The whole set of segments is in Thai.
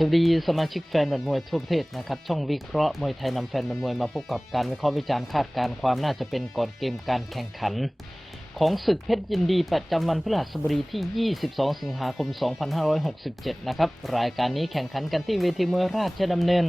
สวัสดีสมาชิกแฟนบันมวยทั่วประเทศนะครับช่องวิเคราะห์มวยไทยนำแฟนบันมวยมาพบกับการวิเคราะห์วิจารณ์คาดการณ์ความน่าจะเป็นก่อนเกมการแข่งขัน ของศึกเพชรยินดีประจำวันพฤหัสบดีที่ 22 สิงหาคม 2567 นะครับรายการนี้แข่งขันกันที่เวทีมวยราชดำเนิน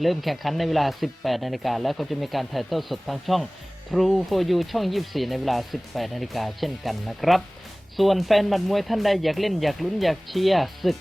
เริ่มแข่งขันในเวลา 18 นาฬิกาและก็จะมีการถ่ายทอดสดทางช่อง True for You ช่อง 24 ในเวลา 18 นาฬิกาเช่นกันนะครับ ส่วนแฟนบันมวยท่านใดอยากเล่นอยากลุ้นอยากเชียร์ศึก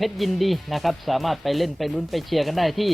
เพชรยินดีนะครับสามารถไปเล่นไปลุ้นไปเชียร์กันได้ที่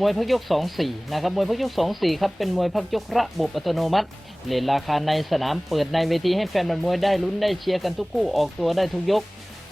มวยพักยก 2-4 นะครับ มวยพักยก 2-4 ครับ เป็นมวยพักยกระบบอัตโนมัติเลนราคาในสนามเปิดในเวทีให้แฟนมันมวยได้ลุ้นได้เชียร์กันทุกคู่ออกตัวได้ทุกยก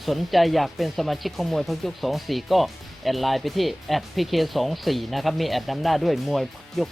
สนใจอยากเป็นสมาชิกของมวยพักยก 2-4 ก็แอดไลน์ไปที่แอดพีเค24นะครับ มีแอดนำหน้าด้วยมวยพักยก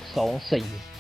2-4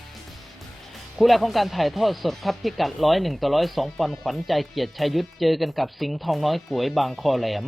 คู่แรกของการถ่ายทอดสดครับพิกัด101ต่อ102ปอนด์ขวัญใจเกียรติชัยยุทธเจอกันกับสิงห์ทองน้อยกวยบางคอแหลม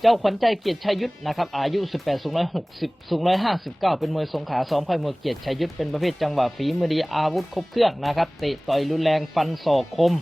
เจ้าขวัญใจเกียรติชัยยุทธนะครับอายุ 18 สูง160สูง159เก้าเป็นมวยสงขาซ้อมค่ายมวยเกียรติชัยยุทธเป็นประเภทจังหวะฝีมือดีอาวุธครบเครื่องนะครับเตะต่อยรุนแรงฟันศอกคม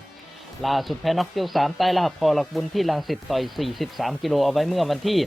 ล่าสุดแพ้น็อกยก3ใต้ล่าพอหลักบุญที่ลังสิตต่อย 43 กิโลเอาไว้เมื่อวันที่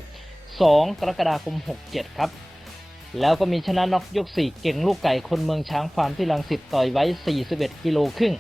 2 กรกฎาคม 67 ครับ แล้วก็มีชนะน็อกยก 4 เก่งลูกไก่คนเมืองช้างฟาร์มที่ลังสิตต่อยไว้ 41 กิโลครึ่ง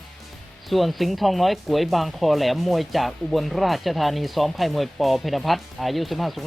ส่วนสิงห์ทองน้อยกวยบางคอแหลมมวยจากอุบลราชธานีซ้อมค่มวยปอเพนพัฒน์อายุ 15 สูง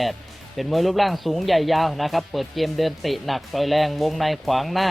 168 เป็นมวยรูปร่างสูงใหญ่ยาวนะครับ เปิดเกมเดินเตะหนักต่อยแรงวงในขวางหน้า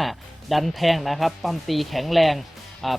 ดันแทงนะครับ ปั้มตีแข็งแรง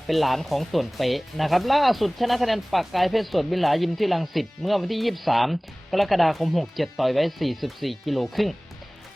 เป็นหลานของส่วนเป๊ะนะครับล่าสุดชนะคะแนนปากกายเพชรสดบินหลายิมที่ลังสิตเมื่อวันที่ 23 กรกฎาคม 67 ต่อยไว้ 44 กิโลครึ่ง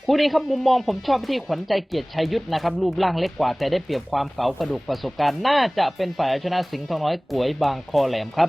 คู่นี้ครับมุมมองผมชอบไปที่ขวัญใจเกียรติชัยยุทธนะครับรูปร่างเล็กกว่าแต่ได้เปรียบความเก๋ากระดูกประสบการณ์น่าจะเป็นฝ่ายชนะสิงห์ทองน้อยกวยบางคอแหลมครับ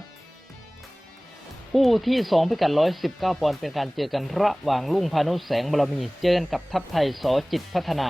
คู่ที่2พิกัด 119 ปอนด์เป็นการเจอกันระหว่างลุงพานุแสงบารมีเจอกันกับทัพไทยสอจิตพัฒนา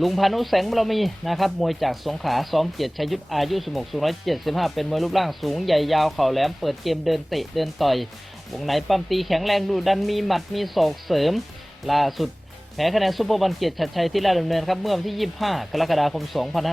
ลุงพานุแสงบารมีนะครับมวยจากสงขลาซ้อมเกียรติชัยยุทธอายุ 16สูง175 เป็นมวยรูปร่างสูงใหญ่ยาวเข่าแหลมเปิดเกมเดินเตะเดินต่อยวงในปั้มตีแข็งแรงดูดันมีหมัดมีศอกเสริม ล่าสุด พ้คะแนนซุปเปอร์บอลเกียรติชัดชัยที่ราชดำเนินครับเมื่อวันที่ 25 กรกฎาคม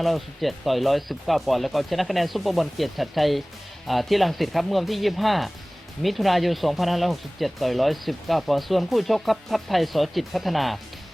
2567 ต่อย 119 ปอนด์แล้วก็ชนะคะแนนซุปเปอร์บอลเกียรติชัดชัยที่ลังสิตครับเมื่อวันที่ 25 มิถุนายน 2567 ต่อย 119 ปอนด์ส่วนคู่ชกครับทัพไทยสอจิตพัฒนา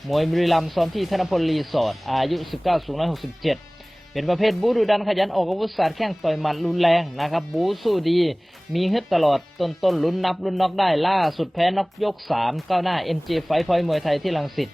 มวยบุรีรัมย์ซ้อมที่ธนพลรีสอร์ทอายุ 19 สูง 167 เป็นประเภทบูดูดันขยันออกอาวุธศาสตร์แข้งต่อยหมัดรุนแรงนะครับ บูสู้ดี มีฮึดตลอดต้นต้นลุ้นนับลุ้นน็อกได้ล่าสุดแพ้น็อกยก 3 ก้าวหน้า MJ ไฟพอยมวยไทยที่ลังสิต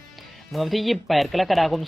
เมื่อวันที่ 28 กรกฎาคม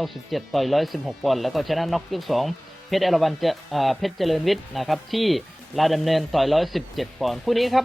2567ต่อย 116 ปอนด์ แล้วก็ชนะน็อกยก2เพชรอรวันเจอ่าเพชรเจริญวิทย์นะครับที่ลาดดำเนินต่อย 117 ปอนด์คู่นี้ครับ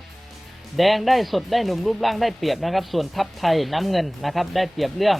แดงได้สดได้หนุ่มรูปร่างได้เปรียบนะครับ ส่วนทัพไทยน้ำเงินนะครับได้เปรียบเรื่อง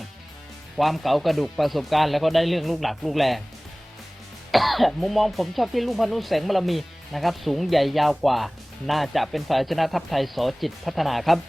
ความเก๋ากระดูกประสบการณ์ แล้วก็ได้เรื่องลูกหลักลูกแรงมุมมองผมชอบที่ลูกพนุแสงบารมีนะครับ สูงใหญ่ยาวกว่า น่าจะเป็นฝ่ายชนะทัพไทยสอจิตพัฒนาครับ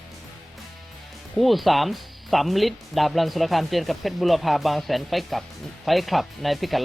คู่สาม สำลิดดาบรันสุรคามเจนกับเพชรบุรพาบางแสนไฟกับไฟคลับในพิกัด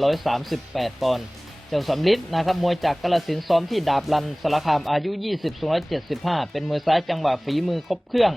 138 ปอนด์เจ้าสำลิดนะครับมวยจากกาลสินซ้อมที่ดาบรันสารคามอายุ 20สูง175 เป็นมวยซ้ายจังหวะฝีมือครบเครื่อง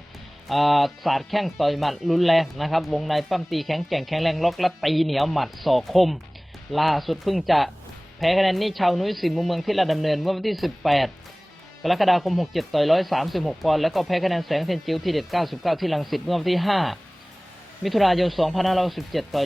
อ่าสาดแข้งต่อยหมัดรุนแรงนะครับ วงในปั้มตีแข็งแกร่งแข็งแรงล็อกและตีเหนียวหมัดศอกคม ล่าสุดเพิ่งจะแพ้คะแนนนี่ชาวนุ้ยสิมุมเมืองที่ระดำเนินเมื่อวันที่ 18 กรกฎาคม 67 ต่อย 136 ปอนด์ แล้วก็แพ้คะแนนแสงเทนจิวที่เด็ด 99 ที่ลังสิตเมื่อวันที่ 5 มิถุนายน 2567ต่อย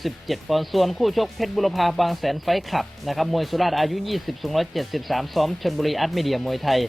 137 ปอนด์ ส่วนคู่ชกเพชรบุรพาบางแสนไฟคลับนะครับ มวยสุราษฎร์อายุ 20 273 ซ้อมชนบุรีอาร์ตมีเดียมวยไทย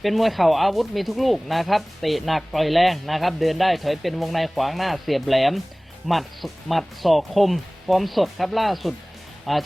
เป็นมวยเข่าอาวุธมีทุกลูกนะครับ เตะหนักต่อยแรงนะครับ เดินได้ถอยเป็นวงในขวางหน้าเสียบแหลม หมัด หมัดศอกคม ฟอร์มสดครับล่าสุด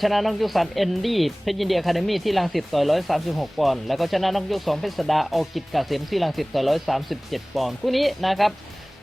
ชนะน้องยกสามเอนดี้เพชรยินดีอะคาเดมี่ที่ลังสิตต่อย136ปอนด์แล้วก็ชนะน้องยกสองเพชรสดาออกิจกเกษมที่ลังสิตต่อย137ปอนด์คู่นี้นะครับ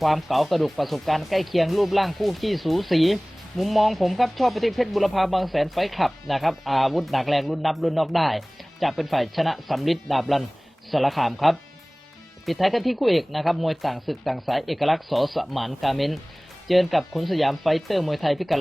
ความเก๋ากระดูกประสบการณ์ใกล้เคียงรูปร่างคู่ที่สูสี มุมมองผมครับชอบไปที่เพชรบุรพาบางแสนไฟท์คลับนะครับอาวุธหนักแรงรุ่นนับรุ่นนอกได้จะเป็นฝ่ายชนะสำลิดดาบรันสารคามครับปิดท้ายกันที่คู่เอกนะครับมวยต่างศึกต่างสายเอกลักษณ์สสมานกาเมน เจอกับขุนสยามไฟเตอร์มวยไทยพิกัด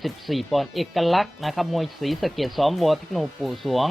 124 ปอนด์เอกลักษณ์นะครับมวยสีสะเกตซ้อมวอเทคโนปู่สวง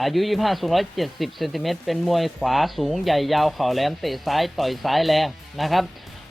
อายุ 25 สูง 170 เซนติเมตรเป็นมวยขวาสูงใหญ่ยาวเข่าแหลมเตะซ้ายต่อยซ้ายแรงนะครับ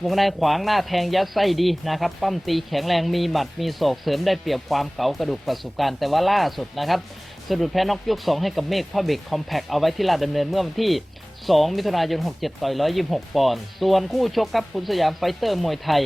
วงในขวางหน้าแทงยัดไส้ดีนะครับปั้มตีแข็งแรงมีหมัดมีศอกเสริมได้เปรียบความเก๋ากระดูกประสบการณ์แต่ว่าล่าสุดนะครับสะดุดแพ้น็อกยก 2 ให้กับเมฆพ่อเบกคอมแพกเอาไว้ที่ลาดดำเนินเมื่อวันที่ 2 มิถุนายน 67 ต่อย 126 ปอนด์ส่วนคู่ชกครับคุณสยามไฟเตอร์มวยไทย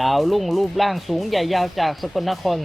ดาวรุ่งรูปร่างสูงใหญ่ยาวจากสกลนคร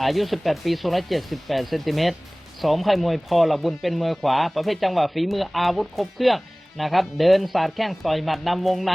อายุ 18 ปี278เซนติเมตรสมไข่มวยพอหลักบุญเป็นมวยขวา ประเภทจังหวะฝีมืออาวุธครบเครื่องนะครับเดินสาดแข้งต่อยหมัดนำวงใน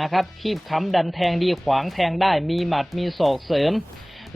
นะครับคีบค้ำดันแทงดีขวางแทงได้มีหมัดมีศอกเสริม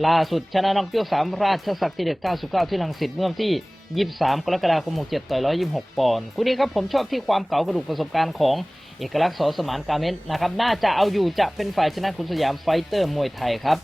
ล่าสุดชนะน็อกยกสามราชสักดิ์ที่เด็ก99ที่ลังสิตเมื่อที่ 23 กรกฎาคม 67 ต่อย 126 ปอนด์คู่นี้ครับผมชอบที่ความเก่ากระดูกประสบการณ์ของเอกลักษณ์สอสมานกาเมนนะครับ น่าจะเอาอยู่จะเป็นฝ่ายชนะคุณสยามไฟเตอร์มวยไทยครับ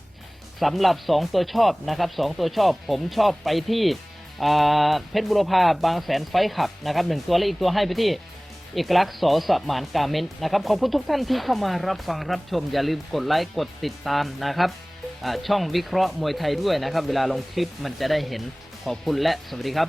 สำหรับ 2 ตัวชอบนะครับ2ตัวชอบผมชอบไปที่เพชรบุรพาบางแสนไฟขับนะครับหนึ่งตัวและอีกตัวให้ไปที่เอกลักษณ์สอสมานกาเมนนะครับขอบคุณทุกท่านที่เข้ามารับฟังรับชม อย่าลืมกดไลค์กดติดตามนะครับช่องวิเคราะห์มวยไทยด้วยนะครับ เวลาลงคลิปมันจะได้เห็นขอบคุณและสวัสดีครับ